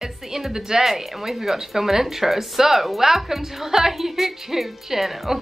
It's the end of the day and we forgot to film an intro, so welcome to our YouTube channel.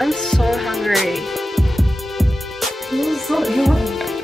I'm so hungry.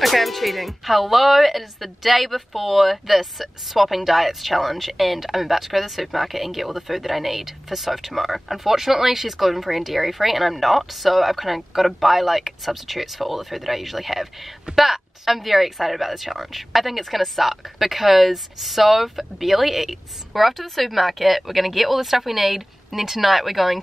Okay, I'm cheating. Hello, it is the day before this swapping diets challenge and I'm about to go to the supermarket and get all the food that I need for Soph tomorrow. Unfortunately, she's gluten-free and dairy-free and I'm not, so I've kind of got to buy like substitutes for all the food that I usually have. But I'm very excited about this challenge. I think it's gonna suck because Soph barely eats. We're off to the supermarket, we're gonna get all the stuff we need, and then tonight we're going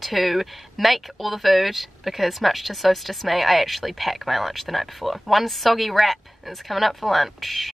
to make all the food because much to Soph's dismay, I actually pack my lunch the night before. One soggy wrap is coming up for lunch.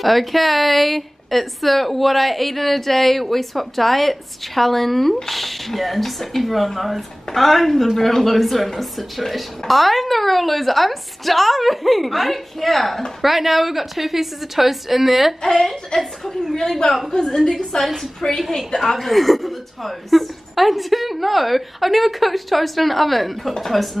Okay, it's the what I eat in a day, we swap diets challenge. Yeah, and just so everyone knows, I'm the real loser in this situation. I'm the real loser, I'm starving! I don't care. Right now we've got two pieces of toast in there. And it's cooking really well because Indy decided to preheat the oven for the toast. I didn't know. I've never cooked toast in an oven. Cook toast in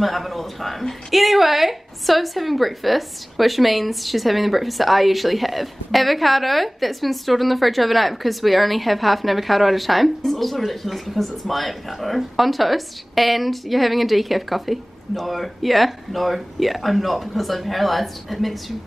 my oven all the time. Anyway, Soph's having breakfast, which means she's having the breakfast that I usually have. Mm-hmm. Avocado that's been stored in the fridge overnight because we only have half an avocado at a time. It's also ridiculous because it's my avocado. On toast. And you're having a decaf coffee. No, Yeah. no, Yeah. I'm not because I'm paralyzed. It makes you...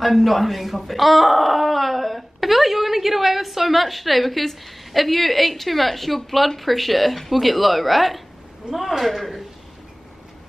I'm not having coffee. Oh, I feel like you're gonna get away with so much today because if you eat too much, your blood pressure will get low, right? No.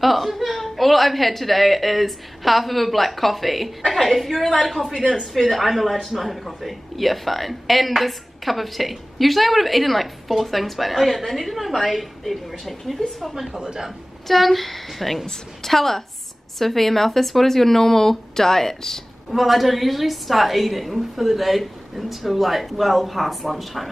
Oh. All I've had today is half of a black coffee. Okay, if you're allowed a coffee, then it's fair that I'm allowed to not have a coffee. Yeah, fine. And this cup of tea. Usually I would have eaten like four things by now. Oh yeah, they need to know my eating routine. Can you please fold my collar down? Done. Thanks. Tell us, Sophia Malthus, what is your normal diet? Well, I don't usually start eating for the day until like well past lunchtime,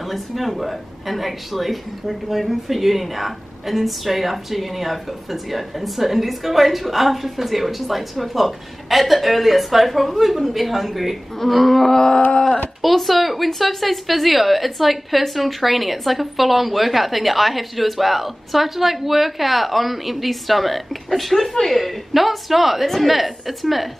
unless I'm going to work. And actually, we're leaving for uni now. And then straight after uni, I've got physio. And so Indy's got wait until after physio, which is like 2 o'clock at the earliest, but I probably wouldn't be hungry. Also, when Soph says physio, it's like personal training. It's like a full-on workout thing that I have to do as well. So I have to like work out on an empty stomach. It's good for you. No, it's not. That's a myth. It's a myth.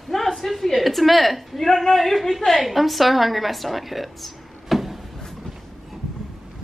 No, it's good for you. It's a myth. you don't know everything. I'm so hungry, my stomach hurts.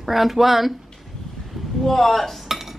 Round one. what?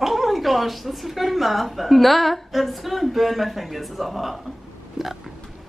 Oh my gosh, this would go to Martha. Nah. It's gonna burn my fingers. Is it hot? No.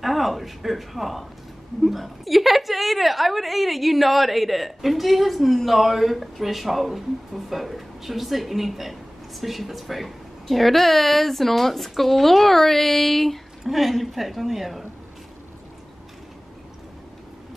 Ouch, it's hot. No. You had to eat it. I would eat it. You know I'd eat it. Indy has no threshold for food. She'll just eat anything, especially if it's free. Here it is in all its glory. And you packed on the other.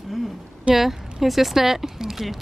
Mm, Yeah, here's your snack. thank you.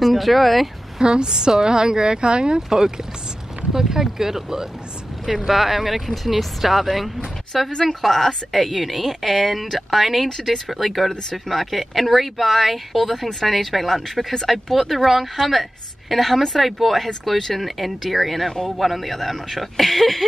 Let's go. I'm so hungry, I can't even focus. Look how good it looks. Okay, bye. I'm gonna continue starving. Sophie's in class at uni and I need to desperately go to the supermarket and rebuy all the things that I need to make lunch because I bought the wrong hummus. And the hummus that I bought has gluten and dairy in it, or one on the other, I'm not sure.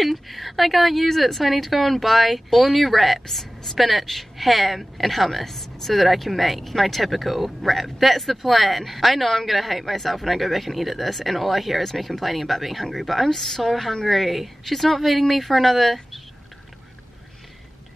And I can't use it, so I need to go and buy all new wraps, spinach, ham, and hummus, so that I can make my typical wrap. That's the plan. I know I'm gonna hate myself when I go back and edit this, and all I hear is me complaining about being hungry, but I'm so hungry. She's not feeding me for another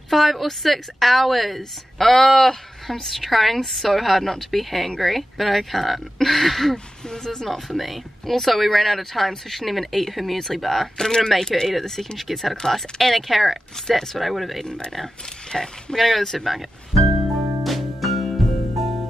five or six hours. Oh, I'm trying so hard not to be hangry, but I can't. this is not for me. Also, we ran out of time, so she didn't even eat her muesli bar. But I'm gonna make her eat it the second she gets out of class. And a carrot. That's what I would have eaten by now. Okay, we're gonna go to the supermarket.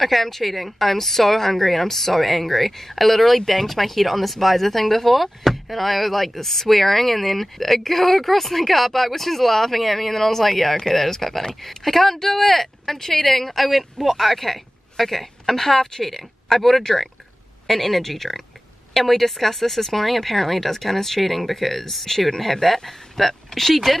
Okay, I'm cheating. I'm so hungry and I'm so angry. I literally banged my head on this visor thing before and I was like swearing and then a girl across the car park was just laughing at me and then I was like, yeah, okay, that is quite funny. I can't do it. I'm cheating. I went, well, okay, okay. I'm half cheating. I bought a drink, an energy drink. And we discussed this this morning. Apparently it does count as cheating because she wouldn't have that. But she did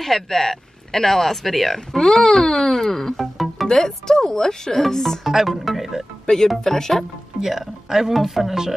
have that in our last video. Mmm, that's delicious. I wouldn't crave it. But you'd finish it? Yeah, I will finish it.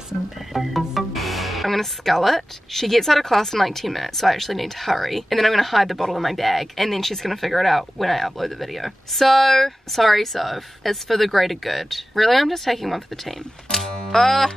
Some badass. I'm gonna scull it. She gets out of class in like 10 minutes, so I actually need to hurry. And then I'm gonna hide the bottle in my bag, and then she's gonna figure it out when I upload the video. So, sorry, Soph. It's for the greater good. Really, I'm just taking one for the team. Uh,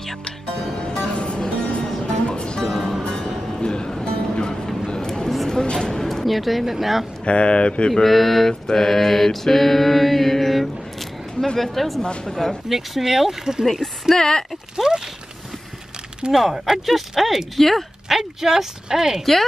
yep. What's, uh, yeah, going You're doing it now. Happy birthday to you. My birthday was a month ago. Next meal? Next snack. What? No, I just ate. Yeah. I just ate. Yeah.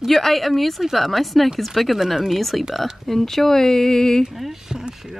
You ate a muesli bar. My snack is bigger than a muesli bar. Enjoy. I just wanna see.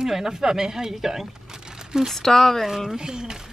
Anyway, enough about me. How are you going? I'm starving.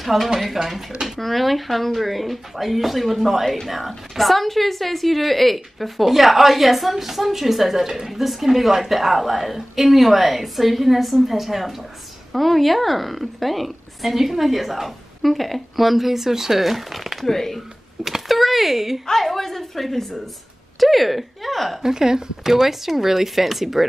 Tell them what you're going through. I'm really hungry. I usually would not eat now. Some Tuesdays you do eat before. Yeah, oh yeah, some some Tuesdays I do. This can be like the outlier. Anyway, so you can have some pate on toast. Oh, yum. Thanks. And you can make it yourself. Okay. One piece or two? Three. Three! I always have three pieces. Do you? Yeah. Okay. You're wasting really fancy bread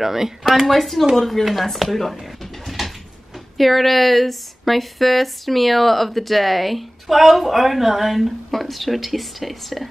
on me. I'm wasting a lot of really nice food on you. Here it is. My first meal of the day. 1209. Let's do a test taster.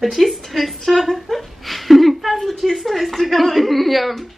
A cheese toaster. How's the cheese toaster going? Yum.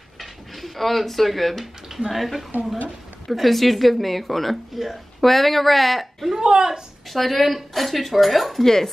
Oh, that's so good. Can I have a corner? Because you'd give me a corner. Yeah. We're having a wrap. And what? Shall I do an, a tutorial? Yes.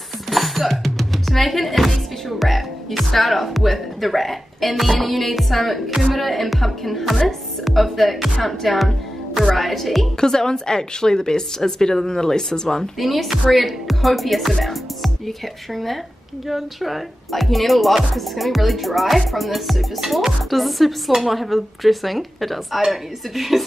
So, to make an Indy special wrap, you start off with the wrap, and then you need some kumara and pumpkin hummus of the countdown variety. Because that one's actually the best. It's better than the Lisa's one. Then you spread copious amounts. Are you capturing that? And try. Like you need a lot because it's gonna be really dry from the super slaw. Does the super slaw not have a dressing? It does. I don't use the dressing.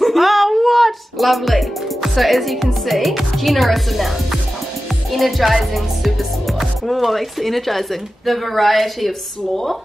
Oh, what? Lovely. So as you can see, generous amounts of hummus. Energizing super slaw. Oh, what makes it energizing? The variety of slaw.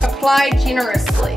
Apply generously.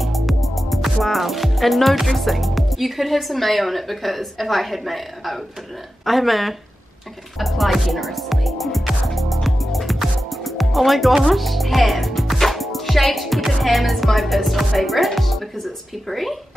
Wow. And no dressing. You could have some mayo on it because if I had mayo, I would put it in it. I have mayo. Okay. Apply generously. Oh my gosh. Ham. Shaved peppered ham is my personal favorite because it's peppery.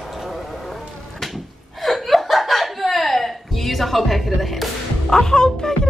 Mother! You use a whole packet of the ham. A whole packet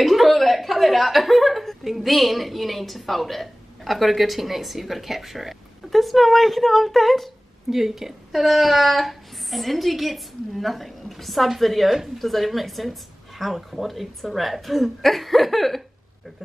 Ignore that. Cut that out. then you need to fold it. I've got a good technique, so you've got to capture it. There's no way you can hold that. Yeah, you can. Ta-da! And Indy gets nothing. Sub video. Does that even make sense? How a quad eats a wrap. Open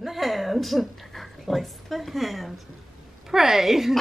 the hand. Place the hand. Pray.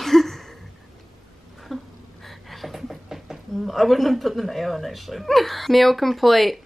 Mm, I wouldn't have put the mayo in actually. Meal complete.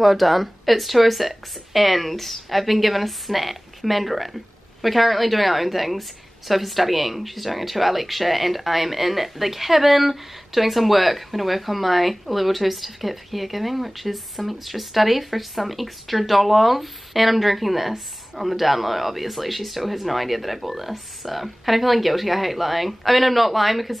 Well done. It's 2.06 and I've been given a snack. Mandarin. We're currently doing our own things. Sophie's studying. She's doing a two hour lecture and I'm in the cabin doing some work. I'm to work on my level 2 certificate for caregiving which is some extra study for some extra dollars. And I'm drinking this on the down low obviously. She still has no idea that I bought this. So kind of feeling guilty. I hate lying. I mean I'm not lying because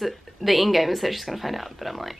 it, the end game is that she's to find out but I'm like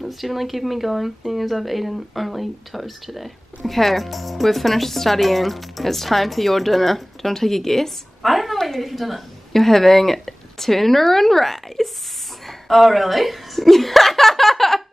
it's definitely keeping me going, Thing is, I've eaten only toast today. Okay, we've finished studying. It's time for your dinner. Do you want to take a guess? I don't know what you eat for dinner. You're having tuna and rice. Oh really?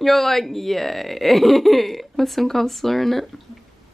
You're like, yay. With some coleslaw in it.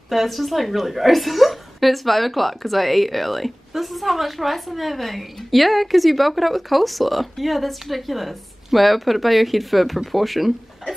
That's just like really gross. It's 5 o'clock because I eat early. this is how much rice I'm having. Yeah, because you bulk it up with coleslaw. Yeah, that's ridiculous. Well, put it by your head for proportion. It's a snack.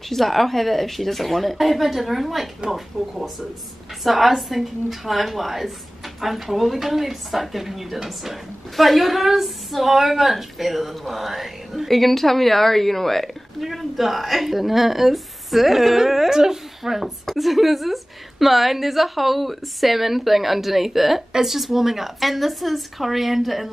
She's like, I'll have it if she doesn't want it. I had my dinner in like multiple courses. So I was thinking time wise, I'm probably gonna need to start giving you dinner soon. But your dinner is so much better than mine. Are you going to tell me now or are you going to wait? You're gonna die. Dinner is Look at the so... difference. So this is mine. There's a whole salmon thing underneath it. It's just warming up. And this is coriander and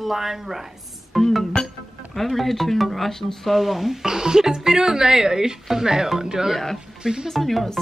lime rice. Mm. I haven't had tuna rice in so long. It's better with mayo. You should put mayo on. Do you want Yeah. We can put some on yours.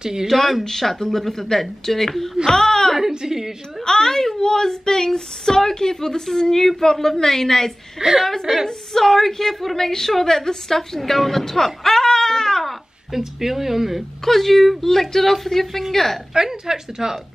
Do you? Don't shut the lid with it that dirty. Ah! Do you usually? I was being so careful. This is a new bottle of mayonnaise. And I was being so careful to make sure that the stuff didn't go on the top. Ah! It's barely on there. Because you licked it off with your finger. I didn't touch the top.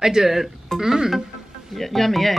I didn't. Mmm. Y- yummy, eh?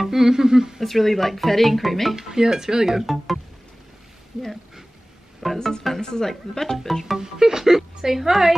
It's really like fatty and creamy. yeah, it's really good. Yeah. Wow, this is fun. This is like the butterfish. Say hi.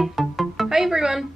Hi everyone.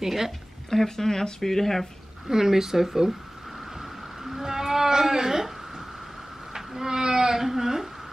You get? I have something else for you to have. I'm gonna be so full.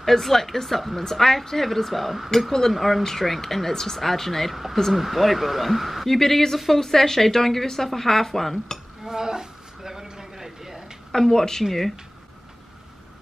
It's like a supplement, so I have to have it as well. We call it an orange drink, and it's just arginine because I'm a bodybuilder. You better use a full sachet. Don't give yourself a half one. Uh, that would have been a good idea. I'm watching you.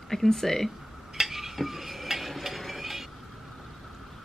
I can see.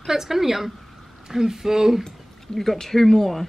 That's kind of yum. I'm full. You've got two more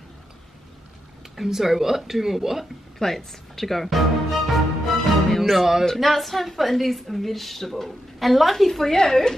I'm sorry, what? Two more what? plates to go. No. Now it's time for Indy's vegetable. And lucky for you,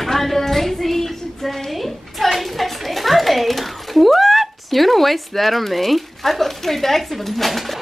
I'm lazy today. So you can actually honey. What? You're gonna waste that on me? I've got three bags of them here.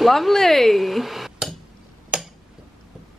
Lovely.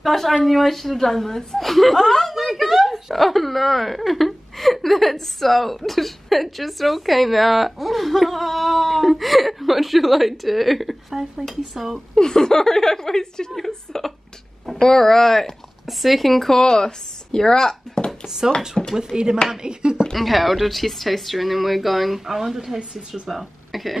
Gosh, I knew I should have done this. oh my gosh! Oh no. That's salt. It just all came out. Oh, what shall I do? five flaky salt. Sorry, I wasted your salt. Alright. Second course. You're up. Salt with edamame. Okay, I'll do a test taster and then we're going. I want to taste taster as well. Okay.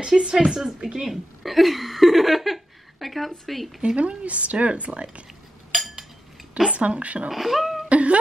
Taste testers again. I can't speak. Even when you stir, it's like dysfunctional.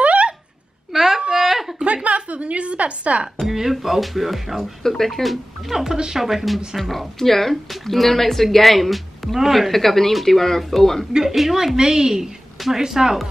Martha! Quick, Martha, the news is about to start. You need a bowl for your shells. Put back in. Don't put the shell back into the same bowl. Yeah. And then it makes it a game. If you No. pick up an empty one or a full one. You're eating like me, not yourself.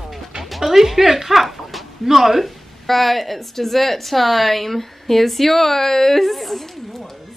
At least you get a cup. No. Right, it's dessert time. Here's yours.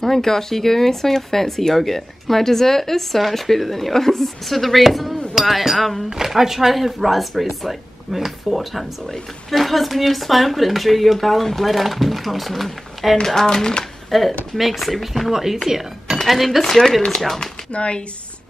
Oh my gosh, you're you giving me some of your fancy yogurt? My dessert is so much better than yours. So the reason why um I try to have raspberries like maybe four times a week because when you have spinal cord injury, your bowel and bladder incontinent, and um it makes everything a lot easier. And then this yogurt is yum. Nice.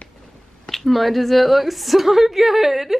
My dessert looks so good.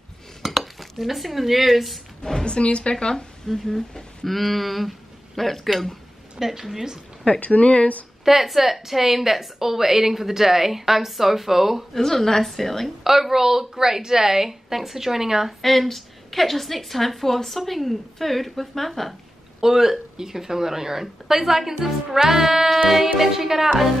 We're missing the news. Is the news back on? Mm-hmm. Mmm, that's good. Back to the news. Back to the news. That's it, team. That's all we're eating for the day. I'm so full. This Isn't it a nice feeling? Overall, great day. Thanks for joining us. And catch us next time for sopping food with Martha. Or you can film that on your own. Please like and subscribe and check out our other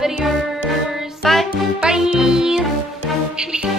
videos. Bye. Bye.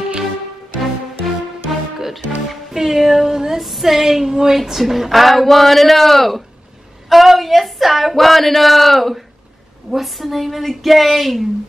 Feel the same way too. I wanna know. Oh yes, I want. Wanna know. What's the name of the game?